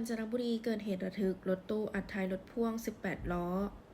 ญจนบุรีเกิดเหตุระทึก รถตู้อัดท้ายรถพ่วง 18 ล้อ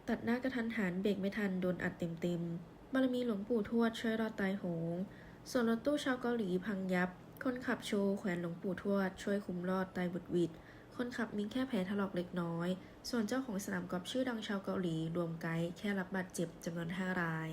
ตัดหน้ากระทันหันเบรกไม่ทันโดนอัดเต็มๆ บารมีหลวงปู่ทวดช่วยรอดตายโหง ส่วนรถตู้ชาวเกาหลีพังยับ คนขับโชว์แขวนหลวงปู่ทวด ช่วยคุมรอดตายบุดหวิดคนขับมีแค่แผลถลอกเล็กน้อย ส่วนเจ้าของสนามกอล์ฟชื่อดังชาวเกาหลี รวมไกด์แค่รับบาดเจ็บจำนวน 5 ราย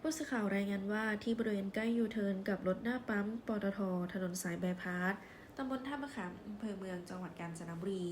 ผู้สื่อข่าวรายงานว่าที่บริเวณใกล้ยูเทิร์นกับรถหน้าปั๊มปตทถนนสายแบายพาส ตำบลท่ามะขามอำเภอเมืองจังหวัดกาญจนบุรี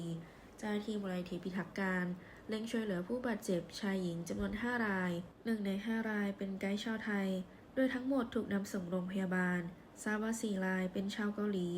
เจ้าหน้าที่มูลนิธิพิทักษ์การเร่งช่วยเหลือผู้บาดเจ็บชายหญิงจำนวน 5 ราย หนึ่งใน 5 รายเป็นไกด์ชาวไทย โดยทั้งหมดถูกนำส่งโรงพยาบาล ทราบว่า 4 รายเป็นชาวเกาหลี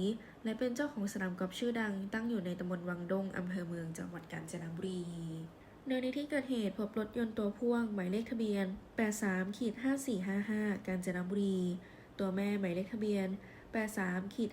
และเป็นเจ้าของสนามกอล์ฟชื่อดัง ตั้งอยู่ในตำบลวังดงอำเภอเมืองจังหวัดกาญจนบุรีโดยในที่เกิดเหตุพบรถยนต์ตัวพ่วง หมายเลขทะเบียน 83-5455 กาญจนบุรี ตัวแม่หมายเลขทะเบียน 83ขีด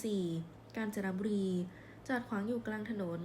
5454 กาญจนบุรี จอดขวางอยู่กลางถนน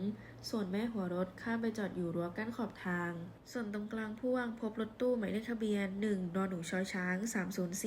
ส่วนแม่หัวรถข้ามไปจอดอยู่รั้วกั้นขอบทาง ส่วนตรงกลางพ่วงพบรถตู้หมายเลขทะเบียน 1 นหนูชอยช้าง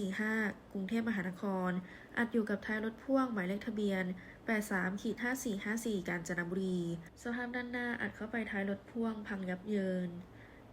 3045 กรุงเทพมหานคร อัดอยู่กับท้ายรถพ่วงหมายเลขทะเบียน 83ขีด5454 กาญจนบุรี สภาพด้านหน้าอัดเข้าไปท้ายรถพ่วงพังยับเยิน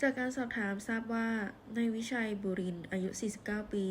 จากการสอบถามทราบว่า นายวิชัยบุรินอายุ 49 ปี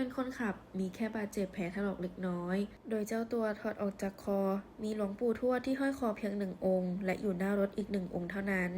เป็นคนขับมีแค่บาดเจ็บแผลถลอกเล็กน้อย โดยเจ้าตัวถอดออกจากคอ มีหลวงปู่ทวดที่ห้อยคอเพียงหนึ่งองค์ และอยู่หน้ารถอีกหนึ่งองค์เท่านั้น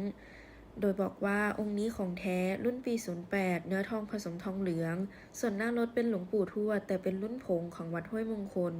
โดยบอกว่าองค์นี้ของแท้รุ่นปี 08 เนื้อทองผสมทองเหลือง ส่วนหน้ารถเป็นหลวงปู่ทวดแต่เป็นรุ่นผงของวัดห้วยมงคล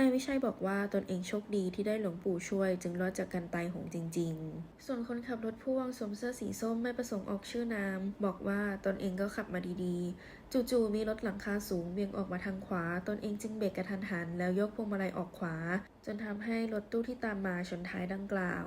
นายวิชัยบอกว่าตนเองโชคดีที่ได้หลวงปู่ช่วย จึงรอดจากการตายโหงจริง ๆ ส่วนคนขับรถพ่วงสวมเสื้อสีส้มไม่ประสงค์ออกชื่อนาม บอกว่าตนเองก็ขับมาดีๆ จู่ๆมีรถหลังคาสูงเบี่ยงออกมาทางขวา ตนเองจึงเบรกกระทันหัน แล้วยกพวงมาลัยออกขวา จนทำให้รถตู้ที่ตามมาชนท้ายดังกล่าว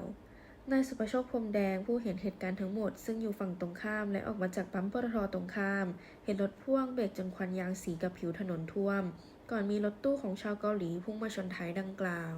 นายสุประโชคพรมแดงผู้เห็นเหตุการณ์ทั้งหมด ซึ่งอยู่ฝั่งตรงข้ามและออกมาจากปั๊มปตทตรงข้าม เห็นรถพ่วงเบรกจนควันยางสีกับผิวถนนท่วม ก่อนมีรถตู้ของชาวเกาหลีพุ่งมาชนท้ายดังกล่าว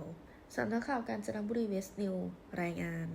สำนักข่าวการจนบุรีเวสต์นิวรายงาน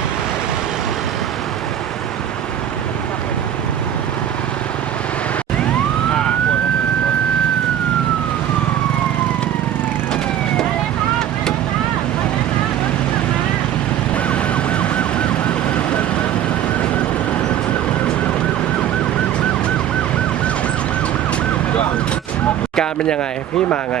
การเป็นยังไง พี่มาไง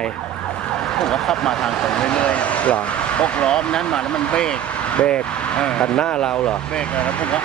ผมก็ขับมาทางตรงเรื่อยเหรอๆหกล้อมนนั่นมาแล้วมันเบรกเบรกเออตัดหน้าเราเหรอ เบรกแล้วผมก็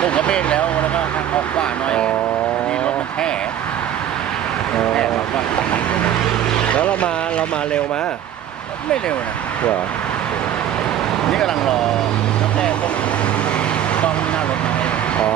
ผมก็เบรกแล้วแล้วก็หักออกขวาหน่อยอ๋อ นี่รถมันแท้อ๋อแท้เราก็แล้วเรามาเรามาเร็วมาไม่เร็วนะ เหรอนี่กำลังรอแล้วแท้ต้องกล้องหน้ารถมาให้อ๋อ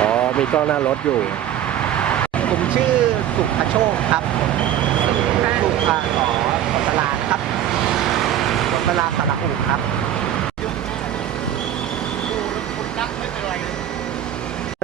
อ๋อมีกล้องหน้ารถอยู่ ผมชื่อสุภโชคครับสุภาขอขอตลาดครับขอตลาดสระอุครับ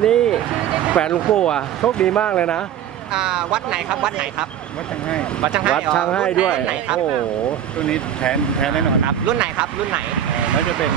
นี่แฟนหลวงปู่อะโชคดีมากเลยนะ อ่าวัดไหนครับวัดไหนครับวัดจังให้วัดช่างให้วัดช่างให้ด้วยรุ่นไหนครับโอ้โหตัวนี้แทนแทนแน่นอนครับ รุ่นไหนครับ รุ่นไหนเอ่อแล้วจะเป็น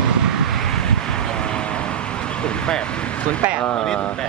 ศูนย์แปด08ตัวนี้ศูนย์แปดนี่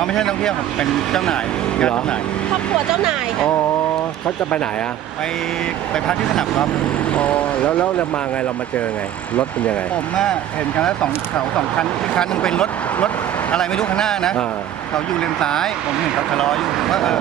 อ๋อไม่ใช่นักท่องเที่ยวครับเป็นเจ้านายงานเจ้านายครอบครัวเจ้านายค่ะอ๋อเขาจะไปไหนอะไปไปพักที่สนามกอล์ฟอ๋อแล้วแล้วเรามาไงเรามาเจอไง รถเป็นยังไงผมอะเห็นกันแล้วสองเขาสองคันอีกคันหนึงเป็นรถรถอะไรไม่รู้ข้างหน้านะ อ่า เขาอยู่เลนซ้าย ผมเห็นเขาชะลออยู่ผมว่าเออ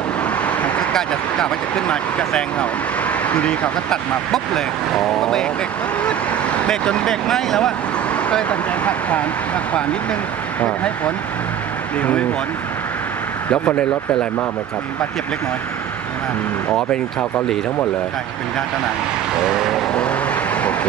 ผมก็กล้าจะกล้าว่าจะขึ้นมาจะแซงเขาอยู่ดีเขาก็ตัดมาปุ๊บเลยอ๋อ ก็เบรกเบรกปึ๊ดเบรกจนเบรกไหมแล้วอะก็เลยตัดสินใจหักขวานหักขวานนิดนึงอ่าให้ผล ดีไม่ผลแล้วคนในรถเป็นอะไรมากไหมครับมีบาดเจ็บเล็กน้อยไม่มากอืมอ๋อเป็นชาวเกาหลีทั้งหมดเลยใช่เป็นญาติเจ้านายโอ้โอเค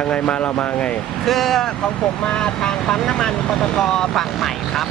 ยังไงมาเรามาไง คือของผมมาทางปั๊มน้ำมันปตทฝั่งใหม่ครับ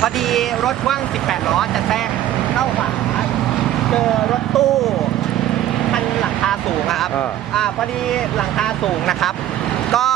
พอดีรถว่าง 18 ล้อจะแทรกเข้าขวาเจอรถตู้คันหลังคาสูงอะครับอ่า อ่าพอดีหลังคาสูงนะครับ ก็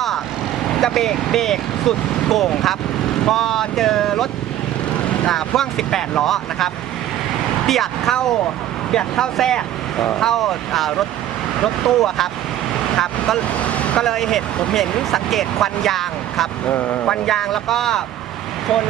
จะเบรกเบรกสุดโก่งครับ พอเจอรถอ่า พ่วง 18 ล้อนะครับเบียดเข้าเบียดเข้าแทรกอ่า เข้าอ่ารถรถตู้อะครับครับก็ก็เลยเห็นผมเห็นสังเกตควันยางครับ เออควันยางแล้วก็คน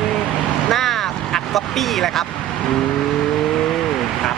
หน้าอัดก๊อปปี้เลยครับอืมครับ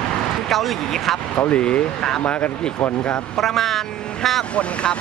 เกาหลีครับ เกาหลีครับ มากันกี่คนครับประมาณ 5 คนครับ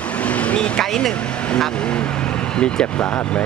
มีไกด์หนึ่งครับอืมมีเจ็บสาหัสไหม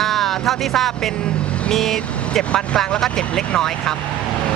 อ่าเท่าที่ทราบเป็นมี เจ็บปานกลางแล้วก็เจ็บเล็กน้อยครับ